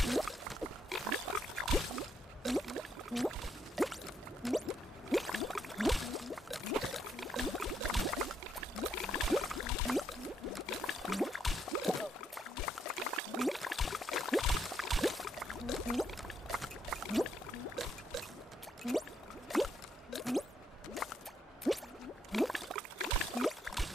What?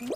Oh,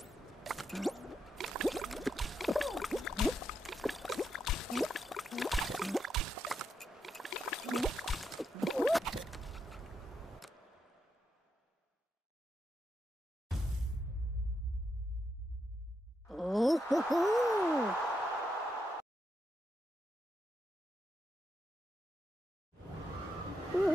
ho, ho.